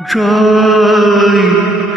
যাই,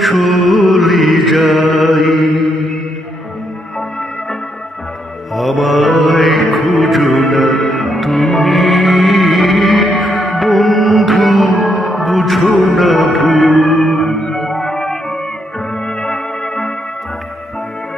চলে যাই। আমায় খুঁজো না তুমি। বন্ধু, বুঝো না ভুল।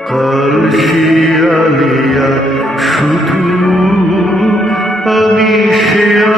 কাল শিয়ালিয়া শুধু আমি সে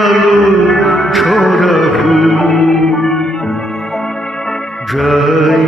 যাই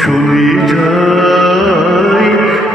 চলে যাই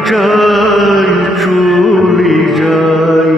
যাই চলে যাই।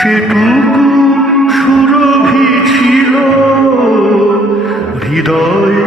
যেটুকু সুরভি ছিল হৃদয়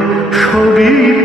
সবই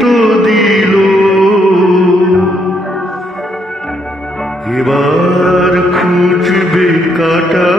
এবার খুঁজবে কাটা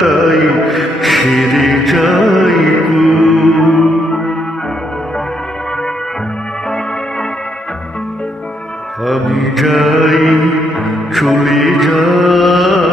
তাই ছেড়ে যাই আমি যাই চলে যাই।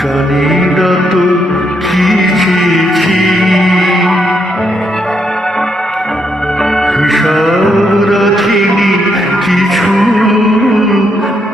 জানি না তো কি চেয়েছি হিসাব রাখিনি কিছু,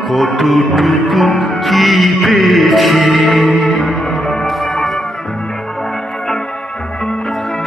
কতটুকু কি পেয়েছি।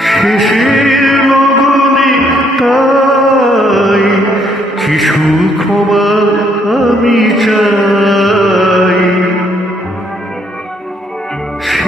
শেষের লগনে তাই কিছু ক্ষমা আমি চাই।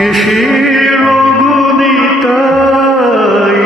শেষের লগনে তাই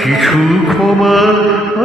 কিছু ক্ষমা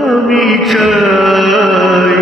আমি চাই।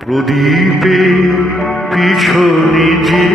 প্রদীপে পিছনে যে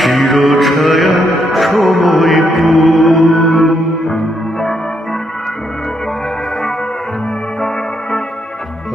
চিরছায়া সময়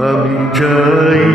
আমি যাই,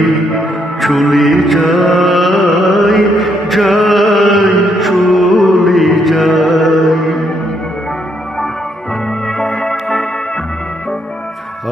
চলে যাই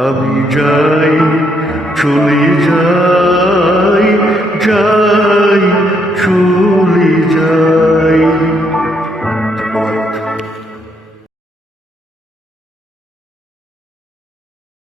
আমি যাই চলে যাই।